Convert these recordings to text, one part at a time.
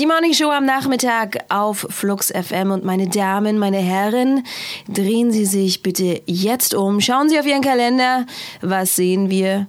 Die Morning Show am Nachmittag auf Flux FM und meine Damen, meine Herren, drehen Sie sich bitte jetzt um. Schauen Sie auf Ihren Kalender. Was sehen wir?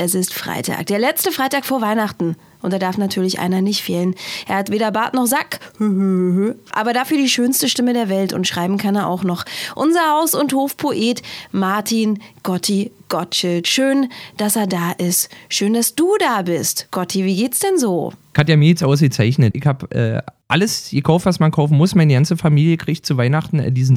Es ist Freitag, der letzte Freitag vor Weihnachten. Und da darf natürlich einer nicht fehlen. Er hat weder Bart noch Sack, aber dafür die schönste Stimme der Welt und schreiben kann er auch noch. Unser Haus- und Hofpoet Martin Gotti Gottschild. Schön, dass er da ist. Schön, dass du da bist. Gotti, wie geht's denn so? Katja mir jetzt ausgezeichnet. Ich habe äh, alles gekauft, was man kaufen muss. Meine ganze Familie kriegt zu Weihnachten äh, diesen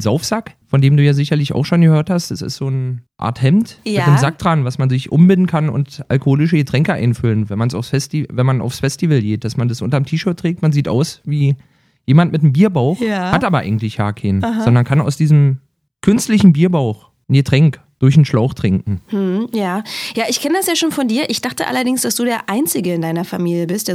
Saufsack, von dem du ja sicherlich auch schon gehört hast. Das ist so eine Art Hemd Ja. mit einem Sack dran, was man sich umbinden kann und alkoholische Getränke einfüllen, wenn, man's aufs Festi wenn man aufs Festival geht. Dass man das unterm T-Shirt trägt, man sieht aus wie jemand mit einem Bierbauch, Ja. hat aber eigentlich keinen, sondern kann aus diesem künstlichen Bierbauch ein Getränk durch einen Schlauch trinken. Hm, ja. Ja, ich kenne das ja schon von dir. Ich dachte allerdings, dass du der Einzige in deiner Familie bist, der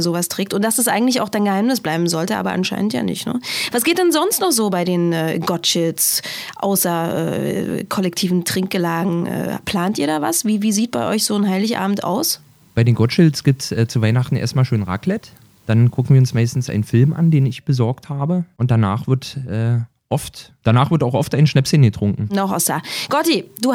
sowas trägt und dass es eigentlich auch dein Geheimnis bleiben sollte, aber anscheinend ja nicht. Ne? Was geht denn sonst noch so bei den äh, Gottschits, außer äh, kollektiven Trinkgelagen? Äh, plant ihr da was? Wie, wie sieht bei euch so ein Heiligabend aus? Bei den Gottschilds gibt es äh, zu Weihnachten erstmal schön Raclette. Dann gucken wir uns meistens einen Film an, den ich besorgt habe. Und danach wird äh, oft, danach wird auch oft ein Schnäpschen getrunken. Noch außer. Gotti, du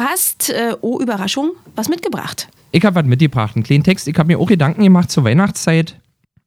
hast, äh, oh Überraschung, was mitgebracht. Ich habe was mitgebracht, einen kleinen Text. Ich habe mir auch Gedanken gemacht zur Weihnachtszeit.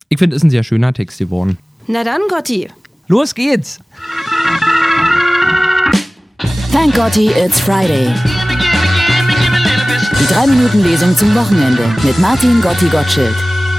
Ich finde, es ist ein sehr schöner Text geworden. Na dann, Gotti. Los geht's! Thank Gotti, it's Friday. Die 3-Minuten-Lesung zum Wochenende mit Martin Gotti Gottschild.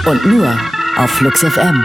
Und nur auf Flux FM.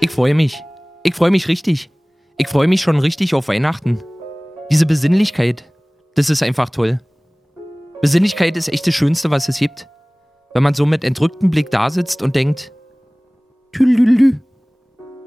Ich freue mich. Ich freue mich richtig. Ich freue mich schon richtig auf Weihnachten. Diese Besinnlichkeit, das ist einfach toll. Besinnlichkeit ist echt das Schönste, was es gibt. Wenn man so mit entrücktem Blick da sitzt und denkt, Tülülü,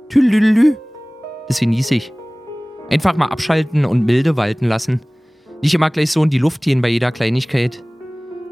Tülülü, das genieße ich. Einfach mal abschalten und milde walten lassen. Nicht immer gleich so in die Luft gehen bei jeder Kleinigkeit.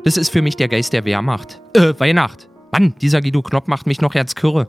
Das ist für mich der Geist der Wehrmacht. Äh, Weihnacht. Mann, dieser Guido Knopp macht mich noch herzkürre.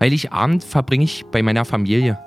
Heiligabend verbringe ich bei meiner Familie.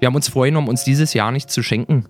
Wir haben uns vorgenommen, uns dieses Jahr nichts zu schenken.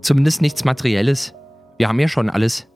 Zumindest nichts Materielles. Wir haben ja schon alles.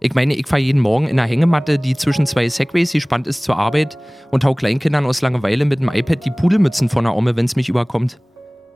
Ich meine, ich fahre jeden Morgen in einer Hängematte, die zwischen zwei Segways gespannt ist zur Arbeit und hau Kleinkindern aus Langeweile mit dem iPad die Pudelmützen von der Omme, wenn's mich überkommt.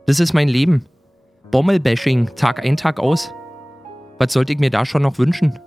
Das ist mein Leben. Bommelbashing, Tag ein, Tag aus. Was sollte ich mir da schon noch wünschen?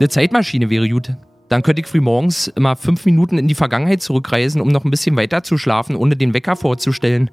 Eine Zeitmaschine wäre gut. Dann könnte ich früh morgens immer fünf Minuten in die Vergangenheit zurückreisen, um noch ein bisschen weiter zu schlafen, ohne den Wecker vorzustellen.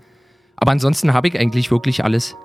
Aber ansonsten habe ich eigentlich wirklich alles.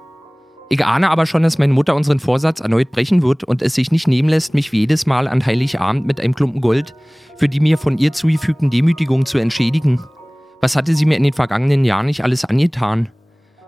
Ich ahne aber schon, dass meine Mutter unseren Vorsatz erneut brechen wird und es sich nicht nehmen lässt, mich jedes Mal an Heiligabend mit einem Klumpen Gold für die mir von ihr zugefügten Demütigungen zu entschädigen. Was hatte sie mir in den vergangenen Jahren nicht alles angetan?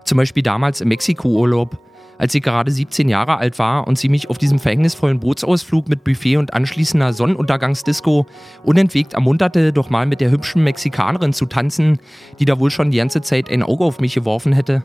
Zum Beispiel damals im Mexiko-Urlaub, als ich gerade 17 Jahre alt war und sie mich auf diesem verhängnisvollen Bootsausflug mit Buffet und anschließender Sonnenuntergangsdisco unentwegt ermunterte, doch mal mit der hübschen Mexikanerin zu tanzen, die da wohl schon die ganze Zeit ein Auge auf mich geworfen hätte.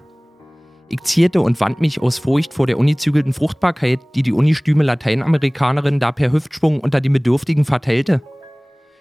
Ich zierte und wand mich aus Furcht vor der ungezügelten Fruchtbarkeit, die die unistüme Lateinamerikanerin da per Hüftschwung unter die Bedürftigen verteilte.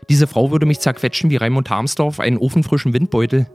Diese Frau würde mich zerquetschen wie Raimund Harmsdorf einen ofenfrischen Windbeutel.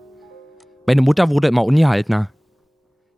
Meine Mutter wurde immer ungehaltener.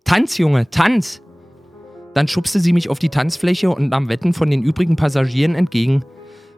Tanz, Junge, tanz! Dann schubste sie mich auf die Tanzfläche und nahm Wetten von den übrigen Passagieren entgegen,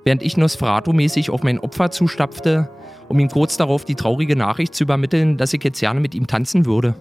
während ich Nosferatu-mäßig auf mein Opfer zustapfte, um ihm kurz darauf die traurige Nachricht zu übermitteln, dass ich jetzt gerne mit ihm tanzen würde.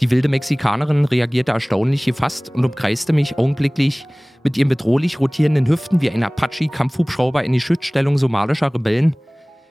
Die wilde Mexikanerin reagierte erstaunlich gefasst und umkreiste mich augenblicklich mit ihren bedrohlich rotierenden Hüften wie ein Apache-Kampfhubschrauber in die Schutzstellung somalischer Rebellen,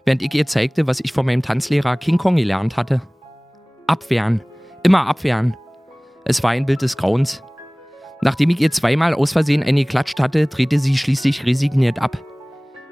während ich ihr zeigte, was ich von meinem Tanzlehrer King Kong gelernt hatte. Abwehren, immer abwehren. Es war ein Bild des Grauens. Nachdem ich ihr zweimal aus Versehen eine geklatscht hatte, drehte sie schließlich resigniert ab.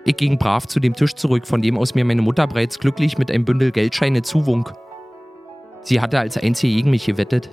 Ich ging brav zu dem Tisch zurück, von dem aus mir meine Mutter bereits glücklich mit einem Bündel Geldscheine zuwunk. Sie hatte als einzige gegen mich gewettet.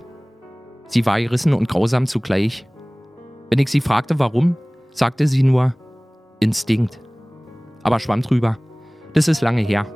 Sie war gerissen und grausam zugleich. Wenn ich sie fragte, warum, sagte sie nur Instinkt. Aber schwamm drüber. Das ist lange her.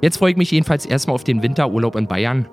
Jetzt freue ich mich jedenfalls erstmal auf den Winterurlaub in Bayern,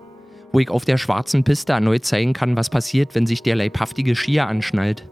wo ich auf der schwarzen Piste erneut zeigen kann, was passiert, wenn sich der leibhaftige Skier anschnallt.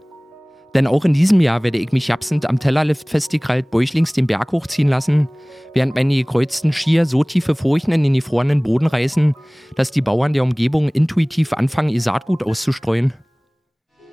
Denn auch in diesem Jahr werde ich mich japsend am Tellerlift festgekrallt bäuchlings den Berg hochziehen lassen, während meine gekreuzten Skier so tiefe Furchen in den gefrorenen Boden reißen, dass die Bauern der Umgebung intuitiv anfangen, ihr Saatgut auszustreuen.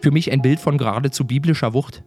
Für mich ein Bild von geradezu biblischer Wucht.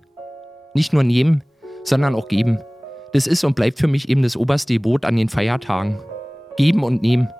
Nicht nur nehmen, sondern auch geben. Das ist und bleibt für mich eben das oberste Gebot an den Feiertagen. Geben und Nehmen.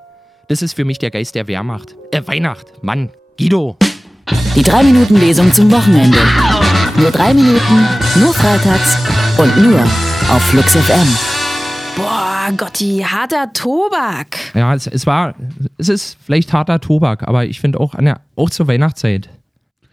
Das ist für mich der Geist der Wehrmacht. Äh, Weihnacht. Mann, Guido. Die 3-Minuten-Lesung zum Wochenende. Nur drei Minuten, nur freitags und nur auf Flux FM. Boah, Gotti, harter Tobak. Ja, es, es war, es ist vielleicht harter Tobak, aber ich finde auch, an der, auch zur Weihnachtszeit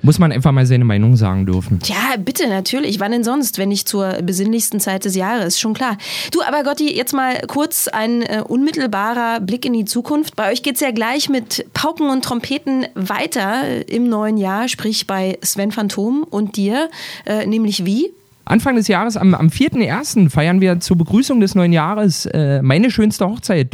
muss man einfach mal seine Meinung sagen dürfen. Tja, bitte, natürlich. Wann denn sonst, wenn nicht zur besinnlichsten Zeit des Jahres? Schon klar. Du, aber Gotti, jetzt mal kurz ein äh, unmittelbarer Blick in die Zukunft. Bei euch geht's ja gleich mit Pauken und Trompeten weiter äh, im neuen Jahr, sprich bei Sven Phantom und dir. Äh, nämlich wie? Anfang des Jahres, am, am 4.1. feiern wir zur Begrüßung des neuen Jahres äh, meine schönste Hochzeit.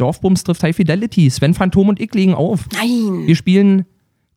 Dorfbums trifft High Fidelity. Sven Phantom und ich legen auf. Nein. Wir spielen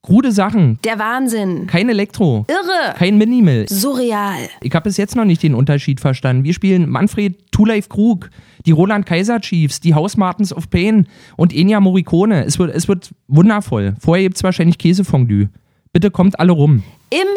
krude Sachen. Der Wahnsinn. Kein Elektro. Irre. Kein Minimal. Surreal. Ich habe bis jetzt noch nicht den Unterschied verstanden. Wir spielen Manfred Two Life Krug, die Roland Kaiser Chiefs, die House Martins of Pain und Enya Morricone. Es wird, es wird wundervoll. Vorher gibt's wahrscheinlich Käsefondue. Bitte kommt alle rum. Im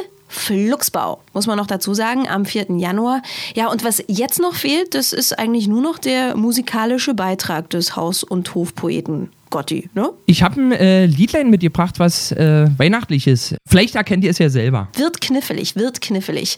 Fluxbau, muss man noch dazu sagen, am 4. Januar. Ja, und was jetzt noch fehlt, das ist eigentlich nur noch der musikalische Beitrag des Haus- und Hofpoeten Gotti, ne? Ich habe ein äh, Liedlein mitgebracht, was äh, weihnachtliches. Vielleicht erkennt ihr es ja selber. Wird knifflig, wird knifflig.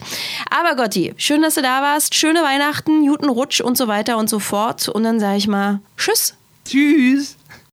Aber Gotti, schön, dass du da warst. Schöne Weihnachten, guten Rutsch und so weiter und so fort. Und dann sage ich mal Tschüss. Tschüss.